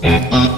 嗯。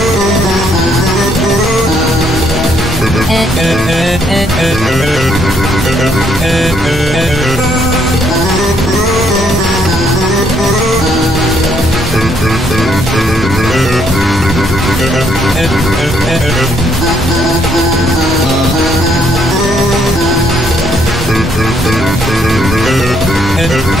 Uh-uh.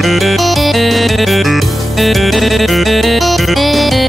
Thank you.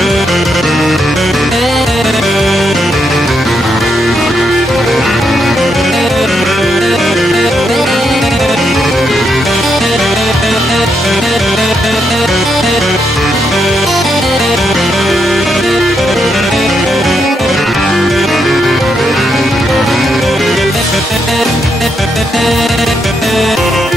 Thank